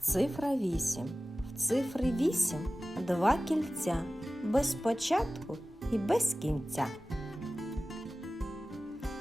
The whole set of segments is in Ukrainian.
Цифра 8. В цифри 8 два кільця. Без початку і без кінця.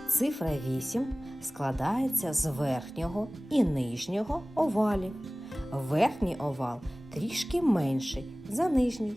Цифра 8 складається з верхнього і нижнього овалів. Верхній овал трішки менший за нижній.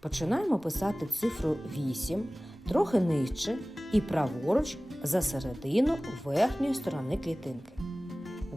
Починаємо писати цифру 8 трохи нижче і праворуч за середину верхньої сторони клітинки.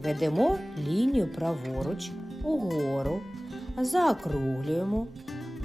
Ведемо лінію праворуч угору, заокруглюємо,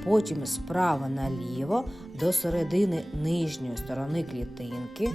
потім справа наліво до середини нижньої сторони клітинки,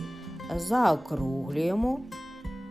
заокруглюємо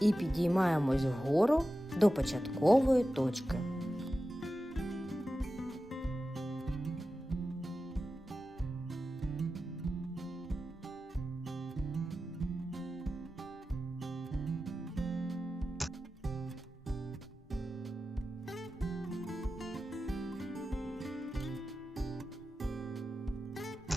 і підіймаємось вгору до початкової точки.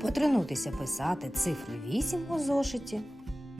Потренуйтеся писати цифри 8 у зошиті.